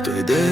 хто йде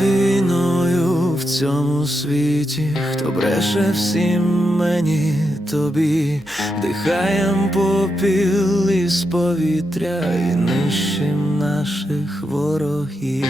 в цьому світі, хто бреше всім мені тобі, дихаєм попіл із повітря і нищим наших ворогів.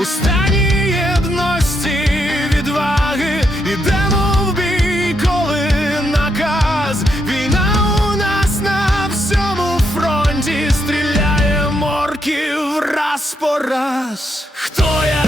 Устань! раз. Хто я?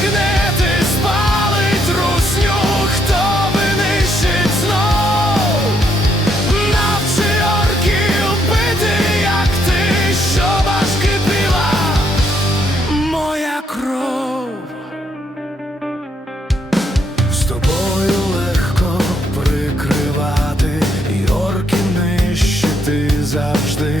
тобою легко прикривати, і орки нищити завжди.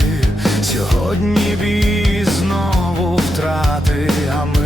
Сьогодні бій знову втрати. а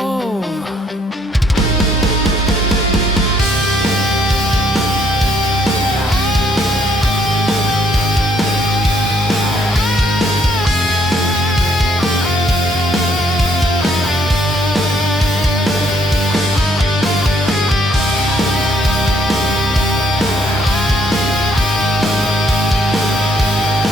home.